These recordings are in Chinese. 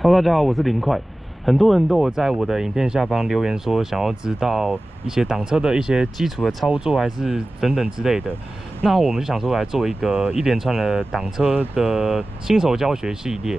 Hello，大家好，我是林快。很多人都有在我的影片下方留言说，想要知道一些挡车的一些基础的操作，还是等等之类的。那我们就想说来做一个一连串的挡车的新手教学系列。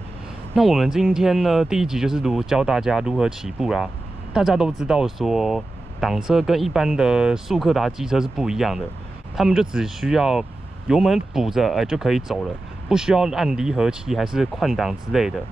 那我们今天呢，第一集就是如教大家如何起步啦。大家都知道说，挡车跟一般的速克达机车是不一样的，他们就只需要油门补着，哎就可以走了，不需要按离合器还是换挡之类的。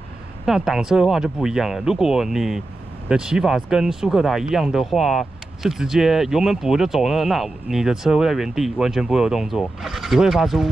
那挡车的话就不一样了。如果你的骑法跟速克达一样的话，是直接油门补就走呢，那你的车会在原地完全不会有动作，只会发出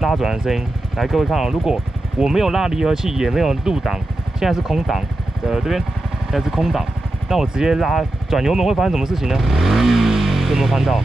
拉转的声音。来，各位看啊，如果我没有拉离合器，也没有入档，现在是空档，呃，这边现在是空档，那我直接拉转油门会发生什么事情呢？有没有看到？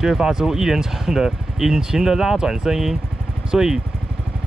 就会发出一连串的引擎的拉转声音，所以。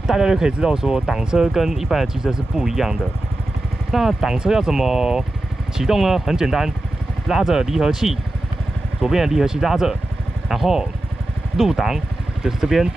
大家就可以知道说，挡车跟一般的机车是不一样的。那挡车要怎么启动呢？很简单，拉着离合器，左边的离合器拉着，然后入档就是这边。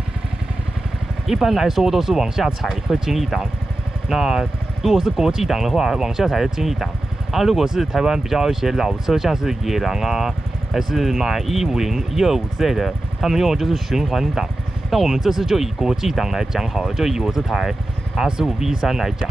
一般来说都是往下踩会进一档。那如果是国际档的话，往下踩是进一档。啊，如果是台湾比较一些老车，像是野狼啊，还是买一五零、一二五之类的，他们用的就是循环档。那我们这次就以国际档来讲好了，就以我这台 R 十五 V 三来讲。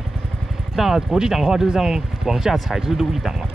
那国际档的话就是这样往下踩，就是路易档嘛。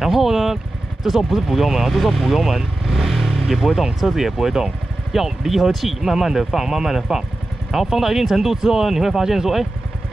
然后呢，这时候不是补油门啊，这时候补油门也不会动，车子也不会动，要离合器慢慢的放，慢慢的放。然后放到一定程度之后呢，你会发现说，哎，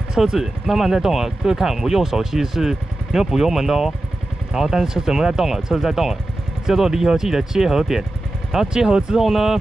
车子慢慢在动了。各位看，我右手其实是没有补油门的哦。然后但是车怎么在动了？车子在动了，叫做离合器的结合点。然后结合之后呢？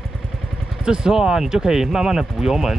这时候啊，你就可以慢慢的补油门，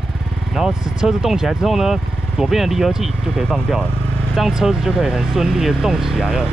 然后车子动起来之后呢，左边的离合器就可以放掉了，这样车子就可以很顺利的动起来了。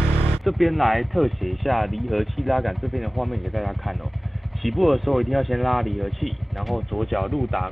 这边来特写一下离合器拉杆这边的画面给大家看哦。起步的时候一定要先拉离合器，然后左脚入档，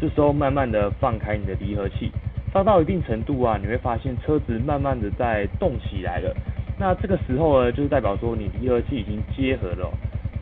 这时候慢慢的放开你的离合器，放到一定程度啊，你会发现车子慢慢的在动起来了。那这个时候呢，就是代表说你离合器已经结合了。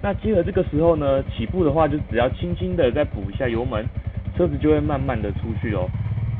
那结合这个时候呢，起步的话就只要轻轻的再补一下油门，车子就会慢慢的出去哦。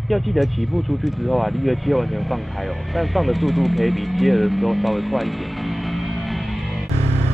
要记得起步出去之后啊，离合器要完全放开哦，但放的速度可以比结合的时候稍微快一点。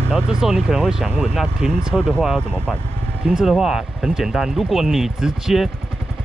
然后这时候你可能会想问，那停车的话要怎么办？停车的话很简单，如果你直接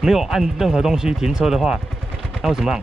没有按任何东西停车的话，那会怎么样？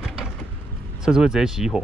车子会直接熄火。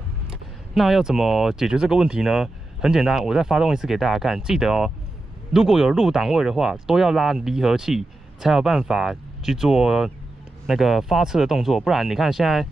那要怎么解决这个问题呢？很简单，我再发动一次给大家看，记得哦。如果有入档位的话，都要拉离合器才有办法去做那个发车的动作，不然你看现在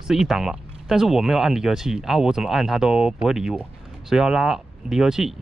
是一档嘛，但是我没有按离合器啊，我怎么按它都不会理我，所以要拉离合器，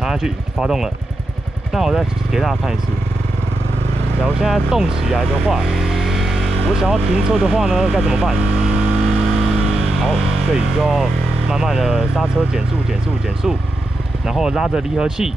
拉下去发动了。那我再给大家看一次，然后现在动起来的话，我想要停车的话呢，该怎么办？好，这里就要慢慢的刹车减速减速减速。然后拉着离合器，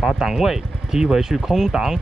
把档位踢回去空档，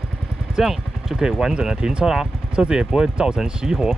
这样就可以完整的停车啦，车子也不会造成熄火。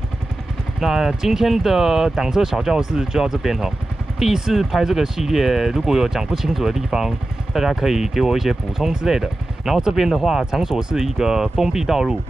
那今天的挡车小教室就到这边哦。第一次拍这个系列，如果有讲不清楚的地方，大家可以给我一些补充之类的。然后这边的话，场所是一个封闭道路。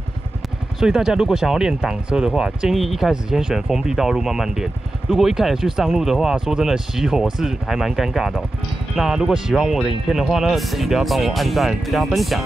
所以大家如果想要练挡车的话，建议一开始先选封闭道路慢慢练。如果一开始去上路的话，说真的熄火是还蛮尴尬的。那如果喜欢我的影片的话呢，记得要帮我按赞加分享。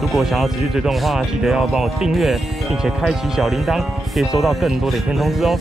如果想要持续追踪的话，记得要帮我订阅，并且开启小铃铛，可以收到更多的影片通知哦。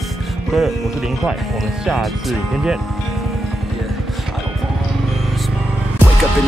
各位，我是林快，我们下次影片见。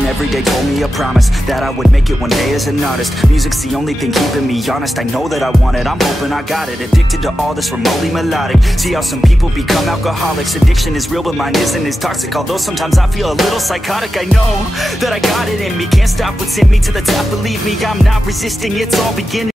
Every day told me a promise That I would make it one day as an artist. Music's the only thing keeping me honest. I know that I want it, I'm hoping I got it. Addicted to all this remotely melodic. See how some people become alcoholics. Addiction is real but mine isn't as toxic. Although sometimes I feel a little psychotic I know that I got it in me. Can't stop what's in me to the top. Believe me, I'm not resisting, it's all beginning